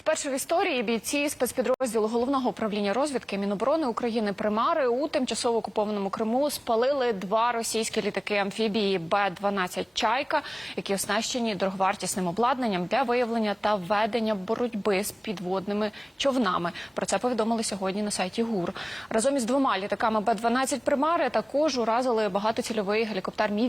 Вперше в історії бійці спецпідрозділу головного управління розвідки Міноборони України Примари у тимчасово окупованому Криму спалили два російські літаки амфібії Б-12 Чайка, які оснащені дороговартісним обладнанням для виявлення та ведення боротьби з підводними човнами. Про це повідомили сьогодні на сайті ГУР. Разом із двома літаками Б-12 Примари також уразили багатоцільовий гелікоптер Мі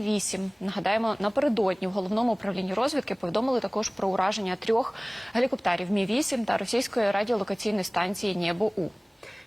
8 Нагадаємо, напередодні в головному управлінні розвідки повідомили також про ураження трьох гелікоптерів Мі 8 та російської радіолокаційної станції Небо У.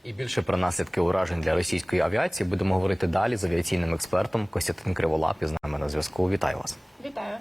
І більше про наслідки уражень для російської авіації будемо говорити далі з авіаційним експертом Костянтин Криволап із нами на зв'язку. Вітаю вас, Вітаю.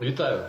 Вітаю.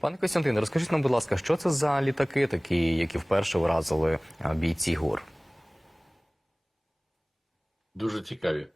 пане Костянтине. Розкажіть нам, будь ласка, що це за літаки, такі, які вперше вразили бійці ГУР? Дуже цікаві.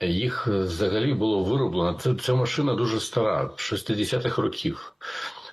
Їх взагалі було вироблено. Це, ця машина дуже стара, 60-х років.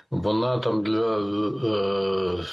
Вона там для е,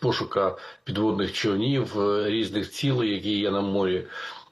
пошука підводних човнів, е, різних цілей, які є на морі,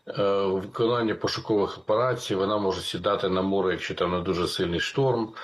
е, виконання пошукових операцій. Вона може сідати на море, якщо там не дуже сильний шторм,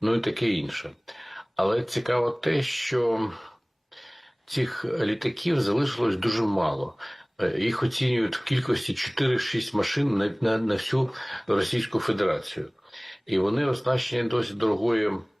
ну і таке інше. Але цікаво те, що цих літаків залишилось дуже мало. Е, Їх оцінюють в кількості 4-6 машин на, на, на всю Російську Федерацію. І вони оснащені досить дорогою е,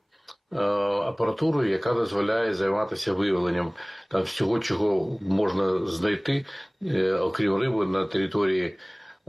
апаратурою, яка дозволяє займатися виявленням там всього, чого можна знайти, е, окрім риби, на території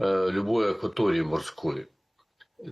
е, любої акваторії морської.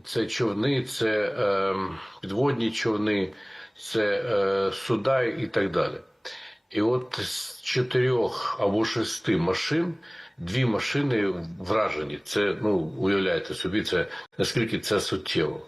Це човни, це е, підводні човни, це е, суда і так далі. І от з чотирьох або шести машин дві машини вражені. Це ну уявляєте собі, це наскільки це суттєво.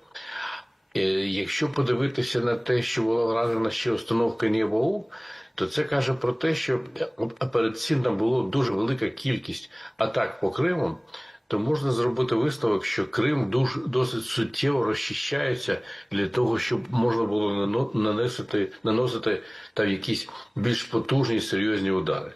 Е, Якщо подивитися на те, що була вражена ще установка НІБОУ, то це каже про те, що е, там було дуже велика кількість атак по Криму, то можна зробити висновок, що Крим дуже досить суттєво розчищається для того, щоб можна було нано- наносити, наносити там якісь більш потужні серйозні удари.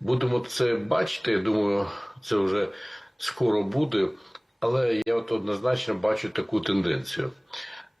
Будемо це бачити. Я думаю, це вже скоро буде, але я от однозначно бачу таку тенденцію.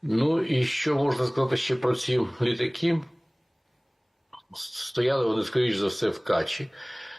Ну і що можна сказати ще про ці літаки? Стояли вони, скоріш за все, в Качі.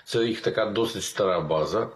Це їх така досить стара база.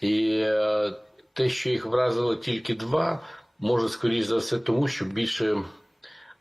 І е, те, що їх вразило тільки два, може, скоріш за все, тому що більше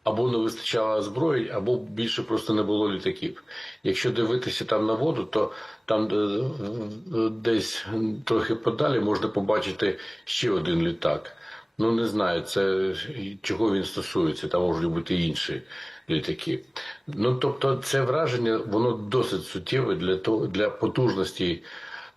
або не вистачало зброї, або більше просто не було літаків. Якщо дивитися там на воду, то там е, е, десь трохи подалі можна побачити ще один літак. Ну не знаю, це чого він стосується, там можуть бути інші літаки. Ну тобто, це враження воно досить суттєве для того для потужності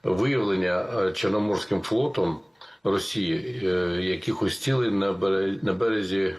виявлення е, Чорноморським флотом Росії е, якихось цілей на березі, на березі е,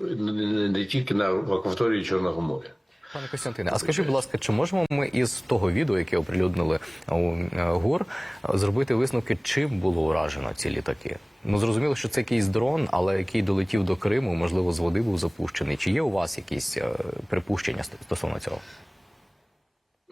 не, не- тільки на акваторії Чорного моря. Пане Костянтине, а скажіть, будь ласка, чи можемо ми із того відео, яке оприлюднили у е, ГУР, е, зробити висновки, чим було уражено ці літаки? Ну зрозуміло, що це якийсь дрон, але який долетів до Криму, можливо, з води був запущений. Чи є у вас якісь е, припущення стосовно цього?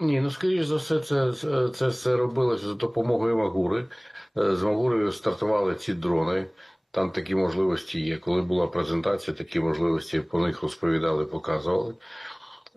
Ні, ну скоріш за все, це, це, це все робилося за допомогою Магури. Е, З Магурою стартували ці дрони. Там такі можливості є. Коли була презентація, такі можливості по них розповідали, показували.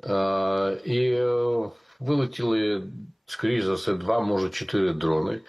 Е, і е, вилетіли, скоріш за все, два, може чотири дрони.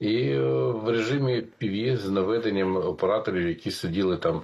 І е, в режимі PV з наведенням операторів, які сиділи там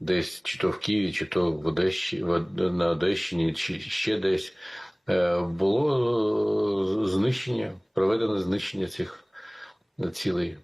десь чи то в Києві, чи то в Одещі, в на Одещині, чи ще десь, було знищення, проведено знищення цих цілей.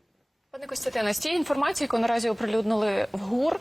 Пане Костянтине, з тієї інформації, яку наразі оприлюднили в ГУР,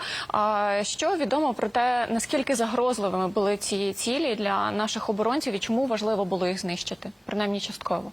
що відомо про те, наскільки загрозливими були ці цілі для наших оборонців і чому важливо було їх знищити, принаймні частково?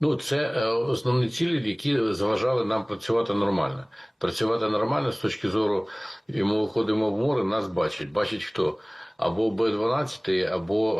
Ну, це е, основні цілі, які заважали нам працювати нормально. Працювати нормально з точки зору, і ми виходимо в море, нас бачать. Бачить хто? Або Б-12, або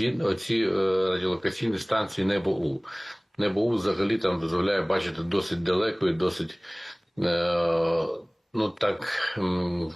е, оці е, радіолокаційні станції Небо У. Небо взагалі там дозволяє бачити досить далеко і досить. Е, Ну так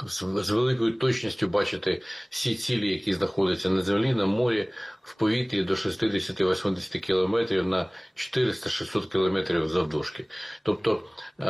з, з великою точністю бачити всі цілі, які знаходяться на землі, на морі, в повітрі до 60-80 кілометрів на 400-600 кілометрів завдовжки. Тобто е,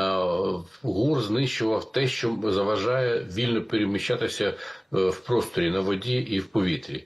ГУР знищував те, що заважає вільно переміщатися е, в просторі на воді і в повітрі.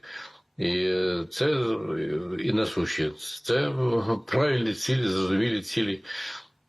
І це і на суші. Це правильні цілі, зрозумілі цілі,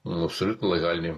абсолютно легальні.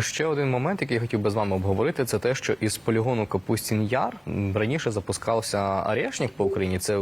Ще один момент, який я хотів би з вами обговорити, це те, що із полігону Капустін Яр раніше запускався Орешник по Україні. Це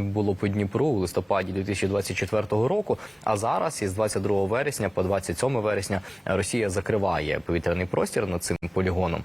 було по Дніпру у листопаді 2024 року. А зараз, із 22 вересня по 27 вересня, Росія закриває повітряний простір над цим полігоном.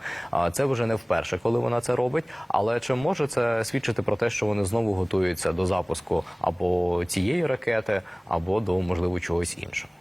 Це вже не вперше, коли вона це робить. Але чи може це свідчити про те, що вони знову готуються до запуску або цієї ракети, або до можливо чогось іншого?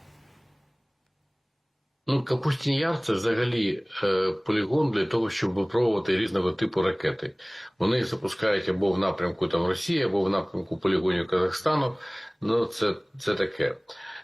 Ну, Капустін Яр це взагалі е, полігон для того, щоб випробувати різного типу ракети. Вони запускають або в напрямку там Росії, або в напрямку полігонів Казахстану. Ну, це, це таке.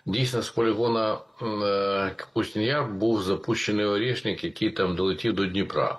Дійсно, з полігона е, Капустін Яр був запущений орішник, який там долетів до Дніпра.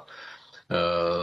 Е,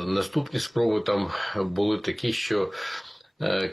наступні спроби там були такі, що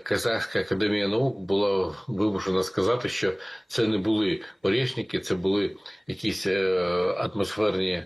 Казахська академія наук була вимушена сказати, що це не були орішники, це були якісь е, атмосферні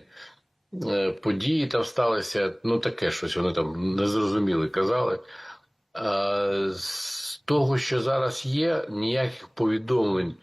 е, події там сталися. Ну таке щось вони там незрозуміле казали. З того, що зараз є, ніяких повідомлень,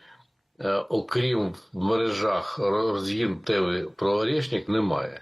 е, окрім в мережах розгін теми про Орешник, немає.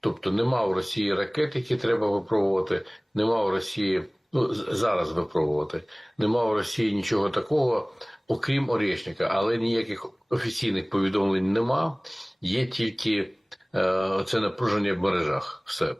Тобто нема в Росії ракет, які треба випробувати, нема в Росії, ну зараз випробувати, нема в Росії нічого такого, окрім Орешника, але ніяких офіційних повідомлень нема. Є тільки е, це напруження в мережах. Все.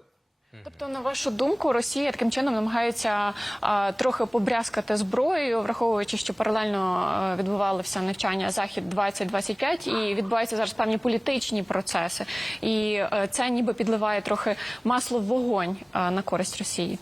Тобто, на вашу думку, Росія таким чином намагається а, трохи побрязкати зброєю, враховуючи, що паралельно а, відбувалося навчання Захід 2025 і відбуваються зараз певні політичні процеси, і е, це ніби підливає трохи масло в вогонь а, на користь Росії.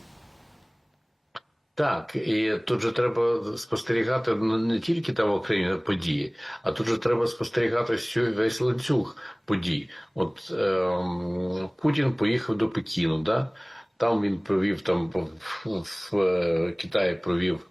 Так, і тут же треба спостерігати не тільки там окремі події, а тут же треба спостерігати всю весь ланцюг подій. От ем, Путін поїхав до Пекіну, да? там він провів там в, в, в е, Китаї провів,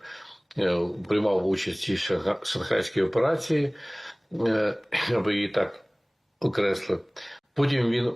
е, приймав участь у шанхайській операції, е, аби її так окреслив. Потім він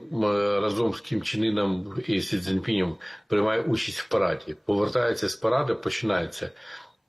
разом з Кім Чен і Сі Цзіньпінем приймає участь в параді. Повертається з паради, починається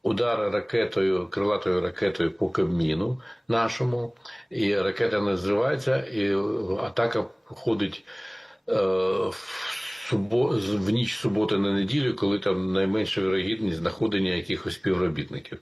удари ракетою, крилатою ракетою по Кабміну нашому, і ракета не зривається, і атака ходить е, в, субо, в ніч суботи на неділю, коли там найменша вірогідність знаходення якихось співробітників.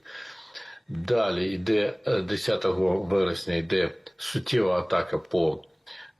Далі йде е, 10 вересня йде суттєва атака по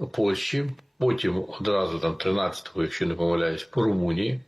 Польщі, потім одразу там 13-го, якщо не помиляюсь, по Румунії.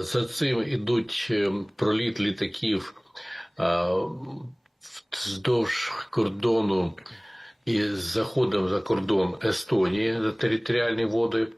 За цим ідуть е, проліт літаків вздовж кордону і заходом за кордон Естонії за територіальні води.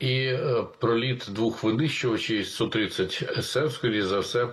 І е, проліт двох винищувачів 130 СФ, скоріше за все,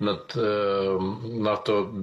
над е, нафто,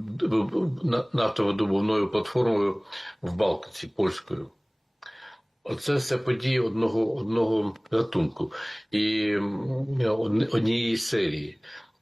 на- нафтовидобувною платформою в Балтиці польською. Оце все події одного, одного гатунку і однієї серії.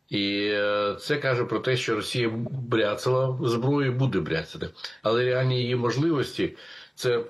І е, це каже про те, що Росія бряцала зброю, буде бряцати. Але реальні її можливості це е,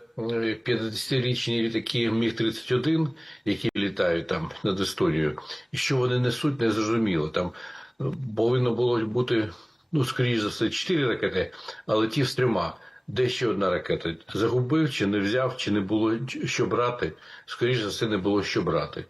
50-річні літаки Міг-31, які літають там над Естонією. І що вони несуть, не зрозуміло. Там е, повинно було бути, ну, скоріш за все, 4 ракети, але ті з трьома. Де ще одна ракета? Загубив, чи не взяв, чи не було що брати. Скоріше за все, не було що брати.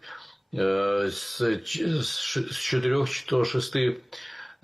Е, З чотирьох чи то шести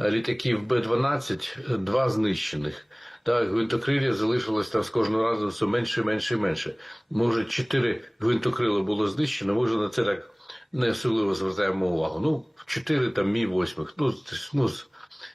літаків Б-12 два знищених. Так, гвинтокрилля залишилось там з кожного разу все менше, менше і менше. Може, чотири гвинтокрила було знищено, ми вже на це так не особливо звертаємо увагу. Ну, чотири там мі восьмих. Ну, ну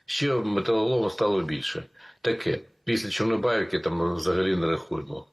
ще металолому стало більше. Таке. Після Чорнобаївки там взагалі не рахуємо.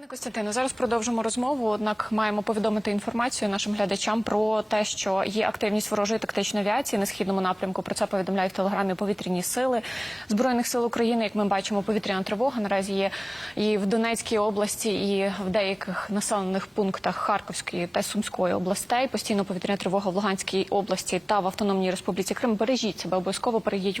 Пане Костянтине, зараз продовжимо розмову. Однак маємо повідомити інформацію нашим глядачам про те, що є активність ворожої тактичної авіації на східному напрямку. Про це повідомляють в телеграмі повітряні сили збройних сил України. Як ми бачимо, повітряна тривога наразі є і в Донецькій області, і в деяких населених пунктах Харківської та Сумської областей. Постійно повітряна тривога в Луганській області та в Автономній Республіці Крим. Бережіть себе, обов'язково перейдіть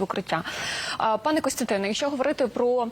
в укриття. Пане Костянтине, якщо говорити про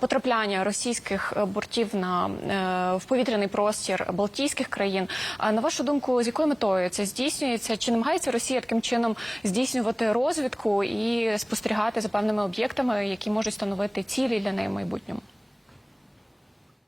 потрапляння російських е, бортів на е, в повітряний простір Балтійських країн. А на вашу думку, з якою метою це здійснюється? Чи намагається Росія таким чином здійснювати розвідку і спостерігати за певними об'єктами, які можуть становити цілі для неї в майбутньому?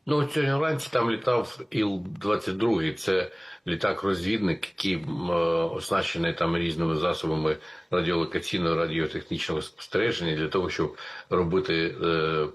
Ну, от сьогодні вранці там літав Іл-22, це літак-розвідник, який е, оснащений там різними засобами радіолокаційного радіотехнічного спостереження для того, щоб робити е,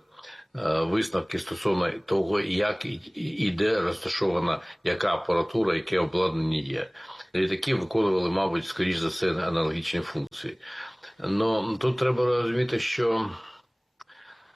висновки стосовно того, як і, де розташована яка апаратура, яке обладнання є. Літаки виконували, мабуть, скоріш за все, аналогічні функції. Ну тут треба розуміти, що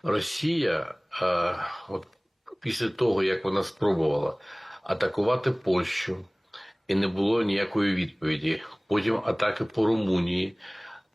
Росія, е, от після того, як вона спробувала атакувати Польщу, і не було ніякої відповіді. Потім атаки по Румунії,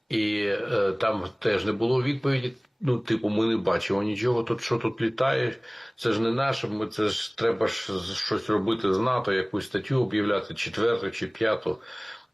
і е, там теж не було відповіді. Ну, типу, ми не бачимо нічого. Тут що тут літає, це ж не наше. Ми це ж треба ж щось робити з НАТО, якусь статтю об'являти, четверту чи п'яту.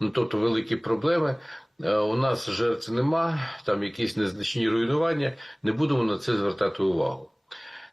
Ну тобто великі проблеми. Е, У нас жертв нема, там якісь незначні руйнування. Не будемо на це звертати увагу.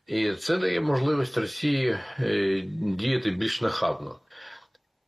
І це дає можливість Росії е, діяти більш нахабно.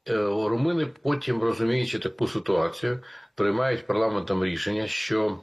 Е, Румуни потім, розуміючи таку ситуацію, приймають парламентом рішення, що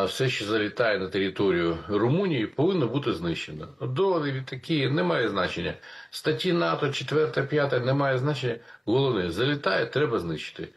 все, що залітає на територію Румунії, повинно бути знищено. Дрони, літаки не має значення. Статті НАТО, 4, 5 не має значення. Головне, залітає, треба знищити.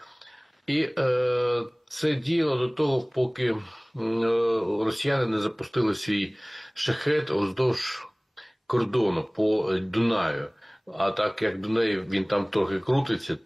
І е, це діяло до того, поки е, росіяни не запустили свій шахет уздовж кордону по Дунаю. А так як Дунай він там трохи крутиться,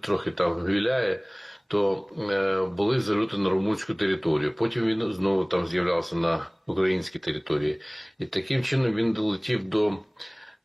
трохи там гвіляє, то е, були зальоти на румунську територію. Потім він знову там з'являвся на українській території. І таким чином він долетів до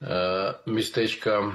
е, містечка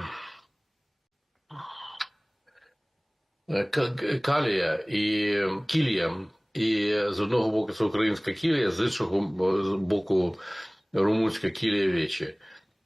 Е, Калія і Кілія. І з одного боку це українська кілія, з іншого боку румунська кілія Вечі.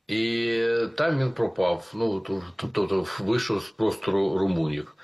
І там він пропав. Ну тобто вийшов з простору румунів,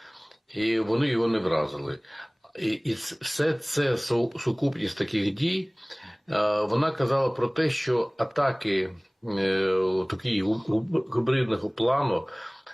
і вони його не вразили. І, і все це сукупність таких дій. е, Вона казала про те, що атаки е, гу- гібридного плану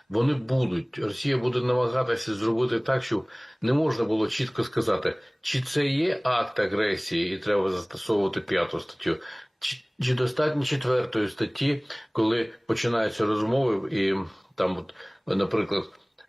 вони будуть. Росія буде намагатися зробити так, щоб не можна було чітко сказати, чи це є акт агресії, і треба застосовувати п'яту статтю, чи, чи достатньо четвертої статті, коли починаються розмови, і там, от, наприклад,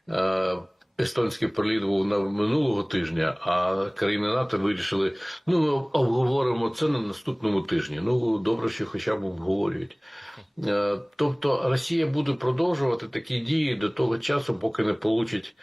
е, естонський приліт був на минулого тижня, а країни НАТО вирішили, ну ми обговоримо це на наступному тижні. Ну добре, що хоча б обговорюють. Е, Тобто Росія буде продовжувати такі дії до того часу, поки не получить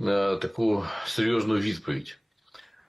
е, таку серйозну відповідь.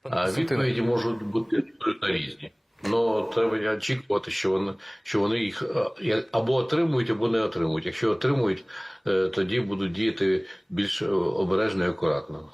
А відповіді можуть бути абсолютно різні. Ну треба очікувати, що вони що вони їх е, або отримують, або не отримують. Якщо отримують, е, тоді будуть діяти більш е, обережно і акуратно.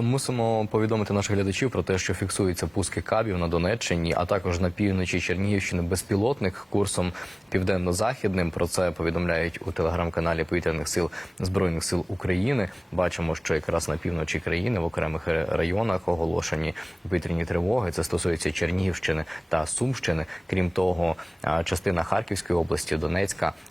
Мусимо повідомити наших глядачів про те, що фіксуються пуски кабів на Донеччині, а також на півночі Чернігівщини безпілотник курсом південно-західним. Про це повідомляють у телеграм-каналі повітряних сил збройних сил України. Бачимо, що якраз на півночі країни в окремих районах оголошені повітряні тривоги. Це стосується Чернігівщини та Сумщини. Крім того, частина Харківської області, Донецька,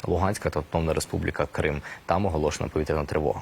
Луганська та Автономна Республіка Крим. Там оголошена повітряна тривога.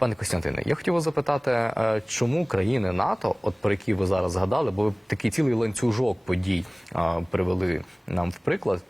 Пане Костянтине, я хотів вас запитати, е, чому країни НАТО, от про які ви зараз згадали, бо ви такий цілий ланцюжок подій е, привели нам в приклад,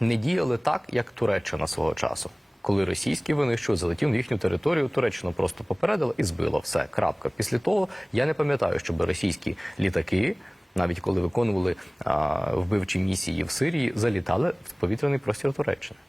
не діяли так, як Туреччина свого часу. Коли російський винищувач залетів на їхню територію, Туреччина просто попередила і збила все. Крапка. Після того я не пам'ятаю, щоб російські літаки, навіть коли виконували а, вбивчі місії в Сирії, залітали в повітряний простір Туреччини.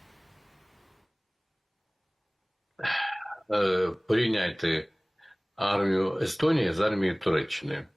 Е, порівняйте армію Естонії з армією Туреччини,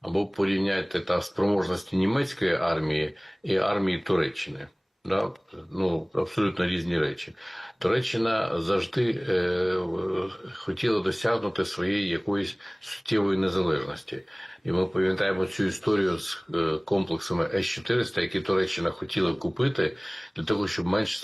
або порівняйте та спроможності німецької армії і армії Туреччини. Да? Ну, абсолютно різні речі. Туреччина завжди е, хотіла досягнути своєї якоїсь суттєвої незалежності. І ми пам'ятаємо цю історію з е, комплексами С-400, які Туреччина хотіла купити для того, щоб менше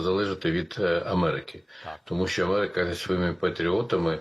залежати від е, Америки. Тому що Америка зі своїми патріотами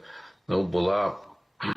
ну, була е,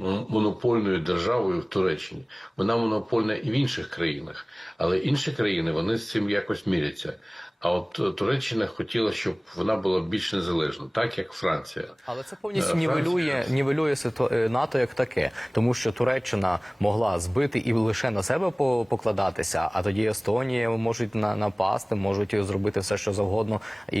монопольною державою в Туреччині. Вона монопольна і в інших країнах, але інші країни вони з цим якось міряться. А от Туреччина хотіла, щоб вона була більш незалежна, так як Франція. Але це повністю Е, нівелює, нівелює ситу- е, НАТО як таке, тому що Туреччина могла збити і лише на себе покладатися, а тоді Естонія можуть на- напасти, можуть зробити все, що завгодно, і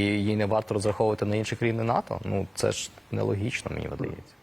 їй не варто розраховувати на інші країни НАТО. Ну це ж нелогічно, мені видається.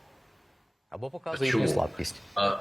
Або показує їхню слабкість. А,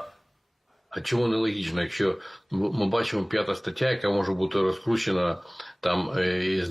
а чому нелогічно, якщо ми бачимо п'ята стаття, яка може бути розкручена там е,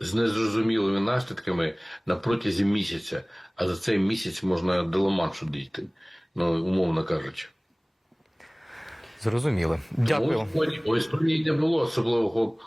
з, незрозумілими наслідками на протязі місяця, а за цей місяць можна до Ла-Маншу дійти, ну умовно кажучи. Зрозуміли. Дякую. У Естонії, у не було особливого.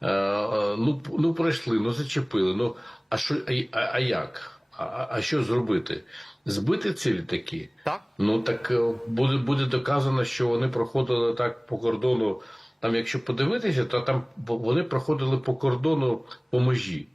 Е, е, ну, ну пройшли, ну зачепили. Ну а що, а, а, як? А- А, що зробити? Збити ці літаки? Так. Ну так буде, буде доказано, що вони проходили так по кордону. Там, якщо подивитися, то там вони проходили по кордону по межі.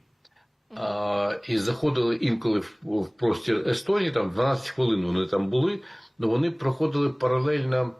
А, і заходили інколи в, в простір Естонії, там 12 хвилин вони там були, але вони проходили паралельно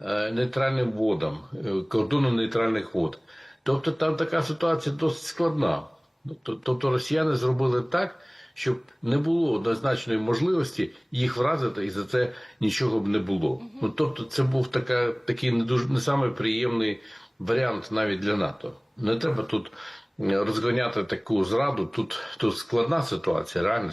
е, нейтральним водам, е, кордону нейтральних вод. Тобто там така ситуація досить складна. Тобто тобто росіяни зробили так, щоб не було однозначної можливості їх вразити, і за це нічого б не було. Ну тобто, це був така, такий не дуже не самий приємний варіант навіть для НАТО. Не треба тут е, розганяти таку зраду. Тут, тут складна ситуація, реально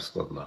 складна.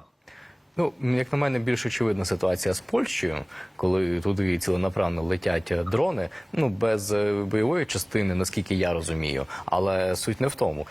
Ну, як на мене, більш очевидна ситуація з Польщею, коли туди ціленаправно летять е, дрони, ну без е, бойової частини, наскільки я розумію, але суть не в тому.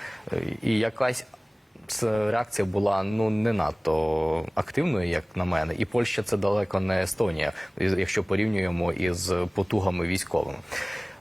І якась реакція була ну не надто активною, як на мене, і Польща це далеко не Естонія, якщо порівнюємо із потугами військовими.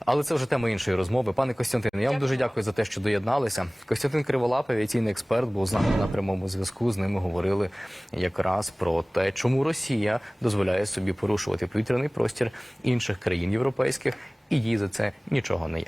Але це вже тема іншої розмови. Пане Костянтине, я вам дуже дякую за те, що доєдналися. Костянтин Криволап, авіаційний експерт, був з нами на прямому зв'язку. З ними говорили якраз про те, чому Росія дозволяє собі порушувати повітряний простір інших країн європейських, і їй за це нічого не є.